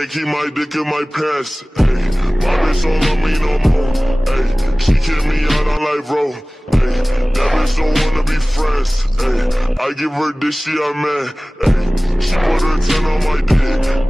can't keep my dick in my pants. Hey, my bitch don't love me no more. Hey, she kick me out on like bro. Bitch don't wanna be friends. Hey, I give her this, she a man. Hey, she put her 10 on my dick.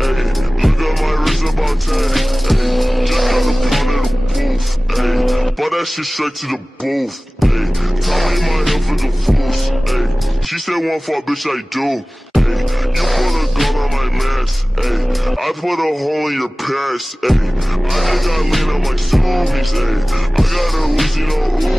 Hey, look at my wrist about 10. Hey, just got a pound in the booth. Hey, but that shit straight to the booth. Hey, tell me my health for the fools. Hey, she said one for a bitch I do. Hey, you put a gun on my mask. Hey, I put a hole in your pants. Hey, I just got lean on my zoomies. Hey, I got a Uzi, no Uzi.